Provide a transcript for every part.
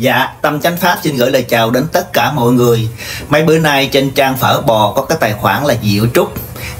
Dạ, Tâm Chánh Pháp xin gửi lời chào đến tất cả mọi người. Mấy bữa nay trên trang phở bò có cái tài khoản là Diệu Trúc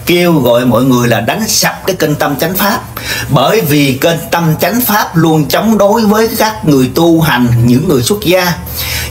kêu gọi mọi người là đánh sập cái kênh Tâm Chánh Pháp bởi vì kênh Tâm Chánh Pháp luôn chống đối với các người tu hành, những người xuất gia.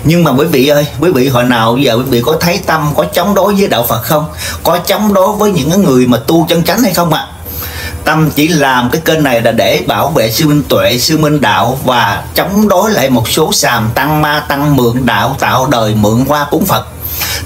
Nhưng mà quý vị ơi, quý vị hồi nào giờ quý vị có thấy Tâm có chống đối với đạo Phật không? Có chống đối với những người mà tu chân chánh hay không ạ? À? Tâm chỉ làm cái kênh này là để bảo vệ sư minh tuệ, sư minh đạo và chống đối lại một số sàm tăng ma tăng mượn đạo tạo đời mượn hoa cúng Phật.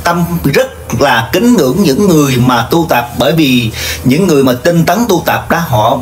Tâm rất là kính ngưỡng những người mà tu tập bởi vì những người mà tinh tấn tu tập đó họ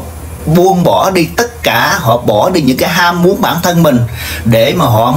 buông bỏ đi tất cả họ bỏ đi những cái ham muốn bản thân mình để mà họ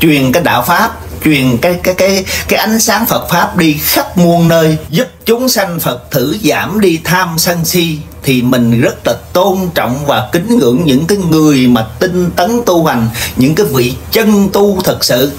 truyền cái đạo pháp truyền cái cái cái cái ánh sáng Phật pháp đi khắp muôn nơi, giúp chúng sanh Phật thử giảm đi tham sân si, thì mình rất là tôn trọng và kính ngưỡng những cái người mà tinh tấn tu hành, những cái vị chân tu thật sự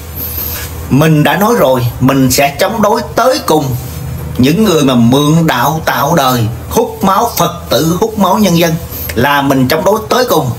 mình đã nói rồi, mình sẽ chống đối tới cùng những người mà mượn đạo tạo đời, hút máu phật tử, hút máu nhân dân, là mình chống đối tới cùng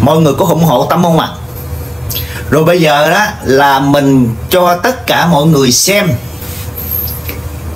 mọi người có ủng hộ tâm không ạ à? Rồi bây giờ đó là mình cho tất cả mọi người xem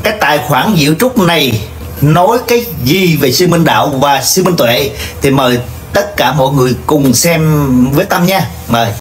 cái tài khoản diệu trúc này, nói cái gì về sư minh đạo và sư minh tuệ thì mời tất cả mọi người cùng xem với tâm nha. Mời.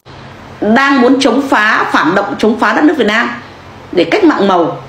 Đang muốn chống phá, phản động chống phá đất nước Việt Nam để cách mạng màu,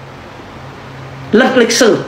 lật lịch sử.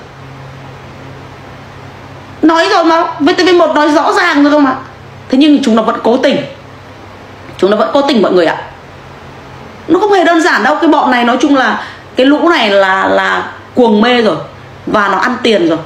Nói rồi mà VTV1 nói rõ ràng rồi không ạ? Thế nhưng chúng nó vẫn cố tình chúng nó vẫn cố tình mọi người ạ. Nó không hề đơn giản đâu cái bọn này nói chung là cái lũ này là là cuồng mê rồi và nó ăn tiền rồi.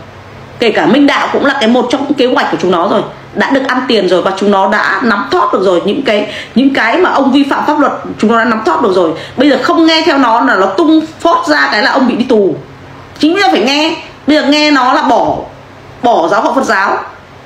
Kể cả minh đạo cũng là cái một trong những kế hoạch của chúng nó rồi. Đã được ăn tiền rồi và chúng nó đã nắm thoát được rồi. Những cái những cái mà ông vi phạm pháp luật chúng nó đã nắm thoát được rồi. Bây giờ không nghe theo nó là nó tung phốt ra cái là ông bị đi tù. Chính bây giờ phải nghe. Bây giờ nghe nó là bỏ bỏ giáo hội phật giáo.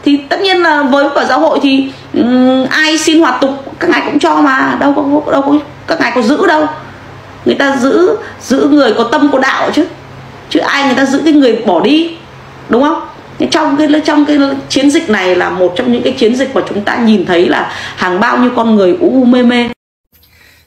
Thì tất nhiên là với cả giáo hội thì um, ai xin hoạt tục các ngài cũng cho mà đâu có đâu có các ngài có giữ đâu. Người ta giữ giữ người có tâm có đạo chứ. Chứ ai người ta giữ cái người bỏ đi đúng không? Trong cái trong cái chiến dịch này là một trong những cái chiến dịch mà chúng ta nhìn thấy là hàng bao nhiêu con người u u mê mê.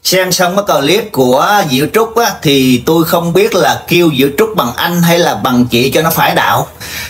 Xem xong cái clip của Diệu Trúc á, thì tôi không biết là kêu Diệu Trúc bằng anh hay là bằng chị cho nó phải đạo.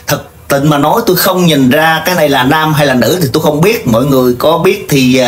Thật tình mà nói tôi không nhìn ra cái này là nam hay là nữ thì tôi không biết. Mọi người có biết thì uh,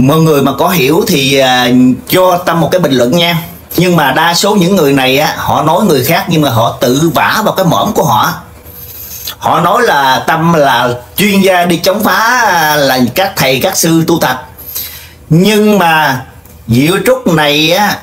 mọi người mà có hiểu thì uh, cho tâm một cái bình luận nha. Nhưng mà đa số những người này á họ nói người khác nhưng mà họ tự vả vào cái mõm của họ. Họ nói là tâm là chuyên gia đi chống phá à, là các thầy các sư tu tập. Nhưng mà diệu trúc này á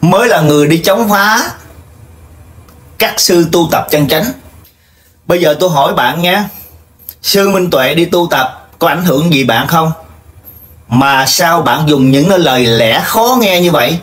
mới là người đi chống phá các sư tu tập chân chánh bây giờ tôi hỏi bạn nha sư minh tuệ đi tu tập có ảnh hưởng gì bạn không? Mà sao bạn dùng những lời lẽ khó nghe như vậy?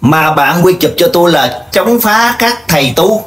Mà bạn quy chụp cho tôi là chống phá các thầy tu.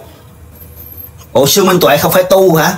Ủa sư Minh Tuệ không phải tu hả?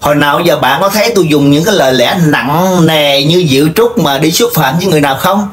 Hồi nào giờ bạn có thấy tôi dùng những cái lời lẽ nặng nề như diệu trúc mà đi xúc phạm với người nào không?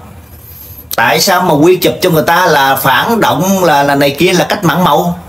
Tại sao mà quy chụp cho người ta là phản động là, là này kia là cách mạng màu?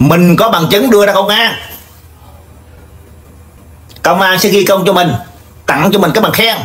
Mình có bằng chứng đưa ra công an. Công an sẽ ghi công cho mình, Tặng cho mình cái bằng khen.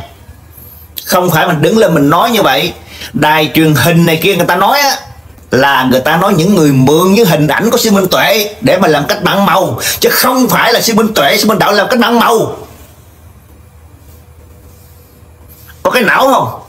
Không phải mình đứng lên mình nói như vậy. Đài truyền hình này kia người ta nói á, là người ta nói những người mượn những hình ảnh của sư minh tuệ để mà làm cách mạng màu. Chứ không phải là sư minh tuệ sư minh đạo làm cách mạng màu. Có cái não không?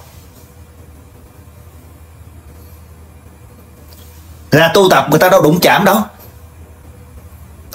Là tu tập người ta đâu đụng chạm đâu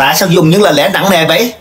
tại sao dùng những lời lẽ nặng nề vậy?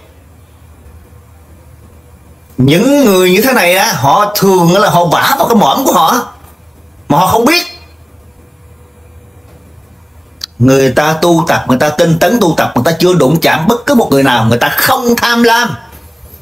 Những người như thế này á, họ thường là họ vả vào cái mõm của họ, mà họ không biết. Người ta tu tập, người ta tinh tấn tu tập, người ta chưa đụng chạm bất cứ một người nào, người ta không tham lam.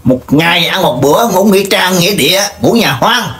Một ngày ăn một bữa, ngủ nghĩa trang nghĩa địa, ngủ nhà hoang.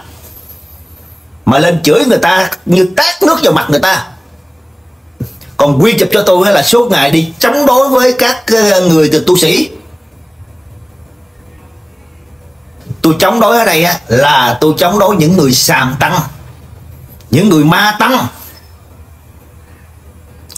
Mà lên chửi người ta như tát nước vào mặt người ta còn quy chụp cho tôi hay là suốt ngày đi, chống đối với các ờ, người từ tu sĩ. Tôi chống đối ở đây là tôi chống đối những người sàm tăng, những người ma tăng.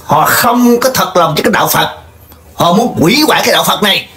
Họ không có thật lòng với cái đạo Phật. Họ muốn hủy hoại cái đạo Phật này.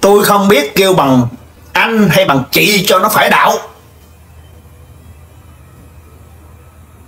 Tôi không biết kêu bằng anh hay bằng chị cho nó phải đạo.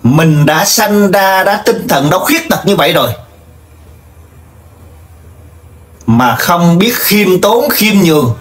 Mình đã sanh ra, đã tinh thần, đã khuyết tật như vậy rồi. Mà không biết khiêm tốn, khiêm nhường.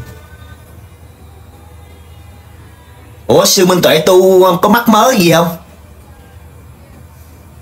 Ủa, sư minh tuệ tu um, có mắc mớ gì không?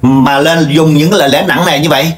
Mà lên dùng những lời lẽ nặng nề như vậy.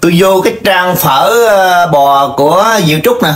Tôi vô cái trang phở uh, bò của Diệu Trúc nè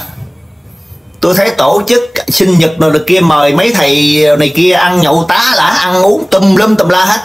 tôi thấy tổ chức sinh nhật rồi kia mời mấy thầy này kia ăn nhậu tá lả ăn uống tùm lum tùm la hết.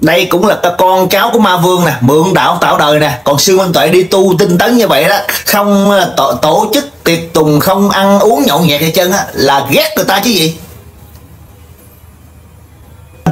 Đây cũng là con cháu của ma vương nè mượn đạo tạo đời nè. Còn sư minh tuệ đi tu tinh tấn như vậy đó không ờ, tổ, tổ chức tiệc tùng không ăn uống nhậu nhẹt hay chân á là ghét người ta chứ gì.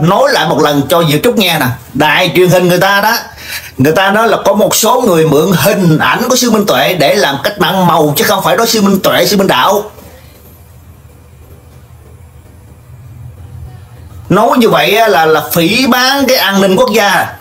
Nói lại một lần cho Diệu Trúc nghe nè. Đài truyền hình người ta đó Người ta nói là có một số người mượn hình ảnh của sư Minh Tuệ Để làm cách mạng màu chứ không phải đó sư Minh Tuệ, sư Minh Đạo. Nói như vậy là là phỉ bán cái an ninh quốc gia.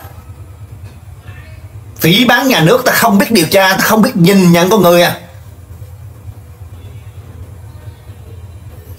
Phỉ bán nhà nước ta không biết điều tra Ta không biết nhìn nhận con người à.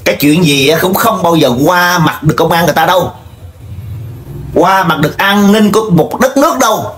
Cái chuyện gì cũng không bao giờ qua mặt được công an người ta đâu. Qua mặt được an ninh của một đất nước đâu.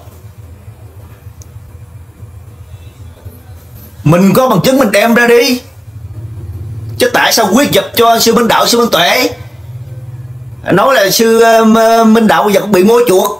Mình có bằng chứng mình đem ra đi. Chứ tại sao quyết dập cho sư minh đạo sư minh tuệ? Nói là sư uh, minh đạo bây giờ cũng bị mua chuột.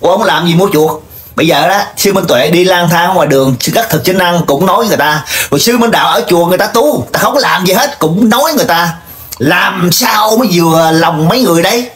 Ủa ông làm gì mua chuột? Bây giờ đó sư minh tuệ đi lang thang ngoài đường sư các thực chính năng cũng nói người ta. Rồi sư minh đạo ở chùa người ta tu ta không làm gì hết cũng nói người ta. Làm sao mới vừa lòng mấy người đấy?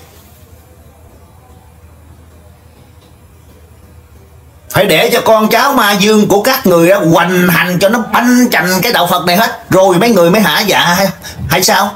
Phải để cho con cháu ma dương của các người đó hoành hành cho nó banh chành cái đạo phật này hết. Rồi mấy người mới hả? Dạ hay, hay sao?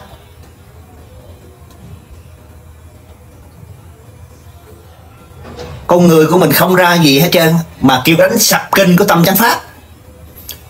Con người của mình không ra gì hết trơn mà kêu đánh sập kinh của tâm chánh pháp.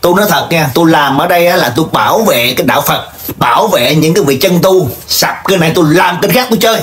Tôi nói thật nha tôi làm ở đây là tôi bảo vệ cái đạo phật bảo vệ những cái vị chân tu. Sập cái này tôi làm cái khác tôi chơi.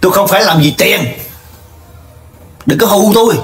Tôi không phải làm gì tiền. Đừng có hù tôi.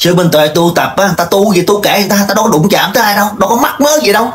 Sư minh tuệ tu tập á ta tu gì tu kệ người ta ta đâu có đụng chạm tới ai đâu đâu có mắc mớ gì đâu.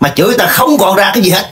Mà chửi ta không còn ra cái gì hết.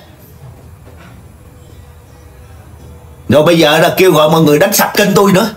Rồi bây giờ là kêu gọi mọi người đánh sập kênh tôi nữa.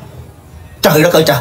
Trời đất ơi trời.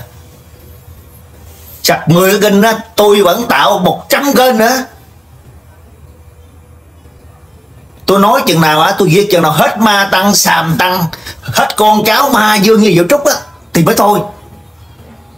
Sập 10 cái kênh đó tôi vẫn tạo 100 kênh nữa tôi nói chừng nào á, tôi giết chừng nào hết ma tăng, sàm tăng, hết con cháu ma dương như diệu trúc á, thì mới thôi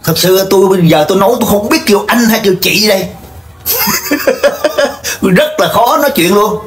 thật sự tôi bây giờ tôi nói tôi không biết kêu anh hay kêu chị đây. Rất là khó nói chuyện luôn.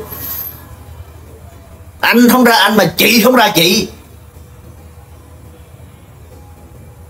Anh không ra anh mà chị không ra chị.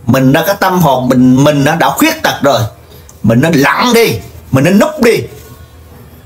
Mình đã có tâm hồn mình mình đã, đã khuyết tật rồi. Mình nên lặng đi mình nên núp đi.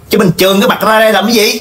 Chứ mình trường cái mặt ra đây làm cái gì?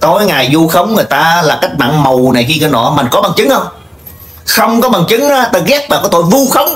Tối ngày vu khống người ta là cách mạng màu này kia cái nọ mình có bằng chứng không? Không có bằng chứng đó, ta ghét bà có tội vu khống.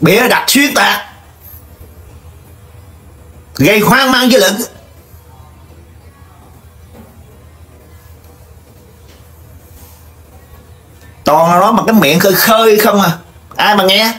Bịa đặt xuyên tạc. Gây hoang mang dư luận. Toàn nó mà cái miệng khơi khơi không à. Ai mà nghe?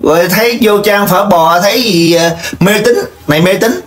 Rồi thấy vô trang phở bò thấy gì ờ, mê tín. Này mê tín.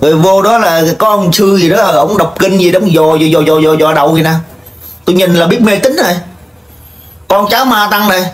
Rồi vô đó là con sư gì đó ông đọc kinh gì đó dò dò dò dò dò đầu gì nè tôi nhìn là biết mê tín rồi. Con cháu ma tăng này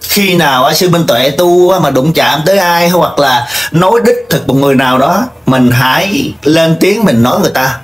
khi nào sư minh tuệ tu mà đụng chạm tới ai, hoặc là nói đích thực một người nào đó, mình hãy lên tiếng mình nói người ta.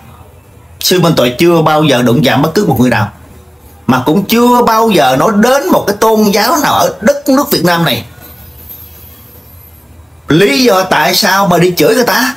Sư minh tuệ chưa bao giờ đụng chạm bất cứ một người nào, mà cũng chưa bao giờ nói đến một cái tôn giáo nào ở đất nước Việt Nam này. Lý do tại sao mà đi chửi người ta?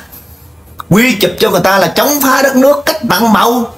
Quy chụp cho người ta là chống phá đất nước cách mạng màu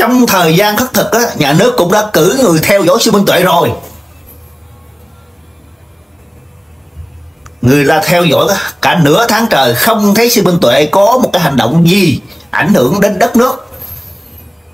trong thời gian khắc thực á, nhà nước cũng đã cử người theo dõi sư minh tuệ rồi. Người ta theo dõi cả nửa tháng trời không thấy sư minh tuệ có một cái hành động gì ảnh hưởng đến đất nước.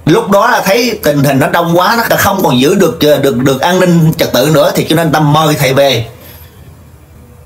Lúc đó là thấy tình hình nó đông quá nó không còn giữ được được được an ninh trật tự nữa thì cho nên ta mời thầy về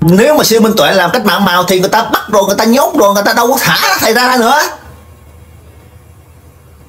nếu mà sư minh tuệ làm cách mạng màu thì người ta bắt rồi, người ta nhốt rồi, người ta đâu có thả thầy ra nữa.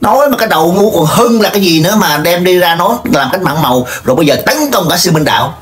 Nói mà cái đầu ngu còn hưng là cái gì nữa mà đem đi ra nói làm cách mạng màu. Rồi bây giờ tấn công cả sư minh đạo.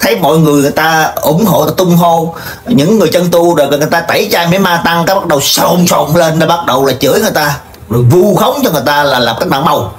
Thấy mọi người người ta ủng hộ ta tung hô. Những người chân tu rồi người ta tẩy chay mấy ma tăng, cái bắt đầu sồn sồn lên, nó bắt đầu là chửi người ta. Rồi vu khống cho người ta là làm cách mạng màu.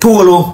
Thua luôn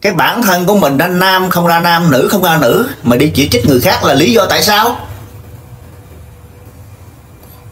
cái bản thân của mình ra nam không ra nam, nữ không ra nữ, mà đi chỉ trích người khác là lý do tại sao?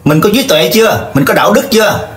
Mình có trí tuệ chưa? Mình có đạo đức chưa?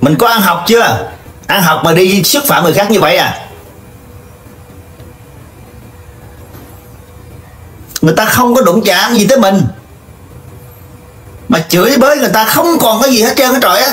Mình có ăn học chưa? Ăn học mà đi xúc phạm người khác như vậy à? Người ta không có đụng chạm gì tới mình. Mà chửi bới người ta không còn cái gì hết trơn hết trọi á.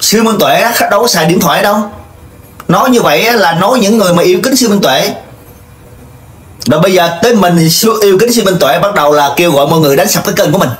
Sư minh tuệ đâu có xài điện thoại đâu nói như vậy là nói những người mà yêu kính sư minh tuệ. Rồi bây giờ tới mình yêu kính sư minh tuệ bắt đầu là kêu gọi mọi người đánh sập cái kênh của mình.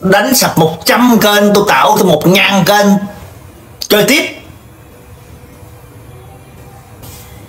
Đánh sập 100 kênh tôi tạo thêm một ngàn kênh. Chơi tiếp.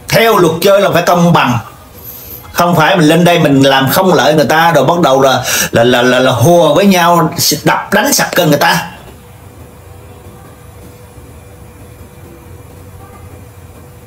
Theo luật chơi là phải công bằng. Không phải mình lên đây mình làm không lợi người ta rồi bắt đầu là là là là, là hùa với nhau đập đánh sập kênh người ta.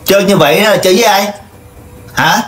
Chơi như vậy là chơi với ai? Hả?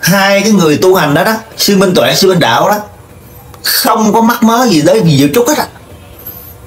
Hai cái người tu hành đó đó sư minh tuệ sư minh đạo đó không có mắc mớ gì tới diệu trúc hết á.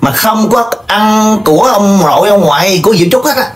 Mà không có ăn của ông nội ông ngoại của diệu trúc hết á.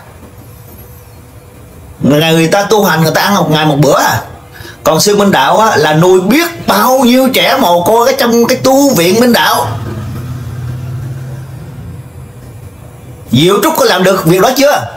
Ngày người ta tu hành người ta ăn một ngày một bữa à. Còn sư minh đạo á, là nuôi biết bao nhiêu trẻ mồ côi ở trong cái tu viện minh đạo. Diệu trúc có làm được việc đó chưa?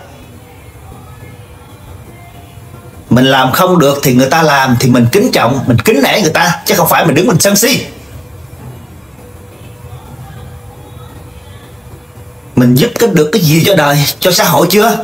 Mình làm không được thì người ta làm thì mình kính trọng, mình kính nể người ta, chứ không phải mình đứng mình sân si. Mình giúp cái được cái gì cho đời, cho xã hội chưa?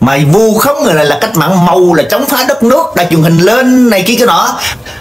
Mày vu khống người này là cách mạng màu, là chống phá đất nước. Đài truyền hình lên này kia cái nọ.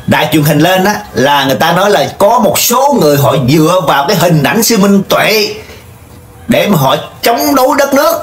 Đài truyền hình lên á, là người ta nói là có một số người họ dựa vào cái hình ảnh sư minh tuệ để mà họ chống đối đất nước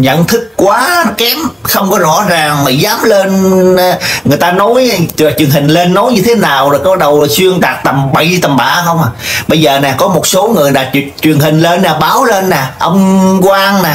nhận thức quá kém không có rõ ràng mà dám lên ờ, người ta nói ờ, truyền hình lên nói như thế nào rồi có đầu là xuyên tạc tầm bậy tầm bạ không à? Bây giờ nè có một số người là truyền hình lên nè báo lên nè ông quan nè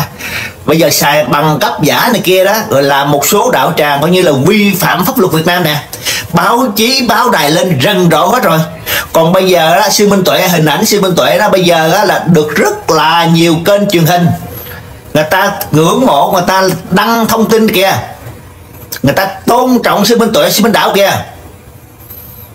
bây giờ xài bằng cấp giả này kia đó rồi là một số đạo tràng coi như là vi phạm pháp luật Việt Nam nè. Báo chí báo đài lên rần rộ hết rồi. Còn bây giờ đó, sư minh tuệ hình ảnh sư minh tuệ đó bây giờ đó là được rất là nhiều kênh truyền hình người ta ngưỡng mộ, người ta đăng thông tin kìa. Người ta tôn trọng sư minh tuệ, sư minh đạo kìa.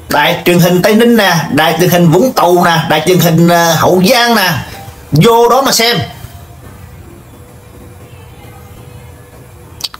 Đài truyền hình tây ninh nè, đài truyền hình vũng tàu nè, đài truyền hình ờ, hậu giang nè. Vô đó mà xem.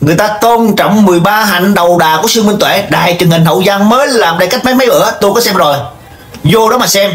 Người ta tôn trọng 13 hạnh đầu đà của sư minh tuệ. Đài truyền hình hậu giang mới làm đây cách mấy mấy bữa, tôi có xem rồi. Vô đó mà xem.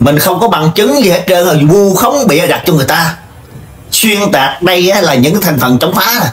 Mình không có bằng chứng gì hết trơn à. rồi vu khống bịa đặt cho người ta. Xuyên tạc đây là những cái thành phần chống phá. Này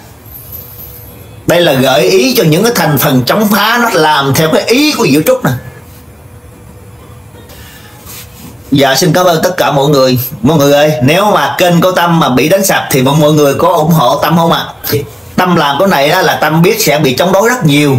đây là gợi ý cho những cái thành phần chống phá nó làm theo cái ý của Diệu Trúc nè. Dạ xin cảm ơn tất cả mọi người. Mọi người ơi, nếu mà kênh của Tâm mà bị đánh sập Thì mọi người có ủng hộ Tâm không ạ? À? Tâm làm cái này là Tâm biết sẽ bị chống đối rất nhiều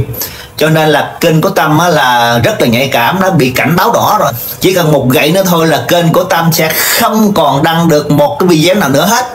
cho nên là kênh của tâm là rất là nhạy cảm nó bị cảnh báo đỏ rồi. Chỉ cần một gậy nữa thôi là kênh của tâm sẽ không còn đăng được một cái video nào nữa hết.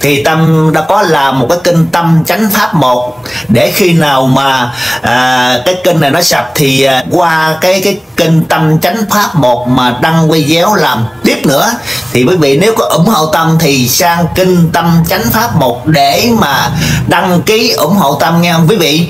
Thì tâm đã có làm một cái kênh tâm chánh pháp một. Để khi nào mà à, cái kênh này nó sập thì à, qua cái cái kênh tâm chánh pháp một mà đăng video làm tiếp nữa thì quý vị nếu có ủng hộ tâm thì sang kênh tâm chánh pháp một để mà đăng ký ủng hộ tâm nghe không quý vị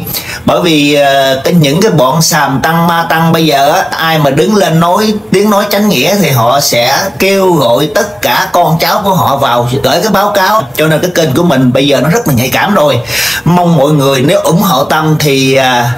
bởi vì ờ, cái những cái bọn sàm tăng ma tăng bây giờ ai mà đứng lên nói tiếng nói chánh nghĩa thì họ sẽ kêu gọi tất cả con cháu của họ vào gửi cái báo cáo. Cho nên cái kênh của mình bây giờ nó rất là nhạy cảm rồi. Mong mọi người nếu ủng hộ tâm thì à,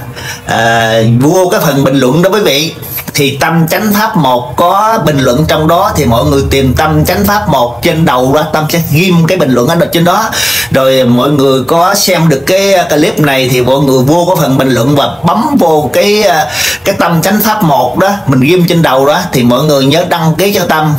à, vô cái phần bình luận đó quý vị thì tâm chánh pháp một có bình luận trong đó thì mọi người tìm tâm chánh pháp một trên đầu ra, tâm sẽ ghim cái bình luận ở trên đó. Rồi mọi người có xem được cái ờ, clip này thì mọi người vô có phần bình luận và bấm vô cái ờ, cái tâm chánh pháp một đó, mình ghim trên đầu đó, thì mọi người nhớ đăng ký cho tâm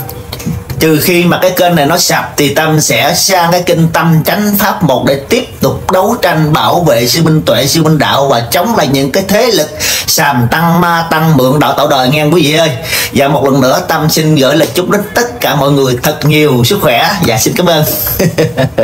trừ khi mà cái kênh này nó sập thì tâm sẽ sang cái kinh tâm chánh pháp một để tiếp tục đấu tranh bảo vệ sư minh tuệ, sư minh đạo và chống lại những cái thế lực sàm tăng, ma tăng, mượn đạo tạo đời. Nghe quý vị ơi? Và một lần nữa, tâm xin gửi lời chúc đến tất cả mọi người thật nhiều sức khỏe. Và xin cảm ơn.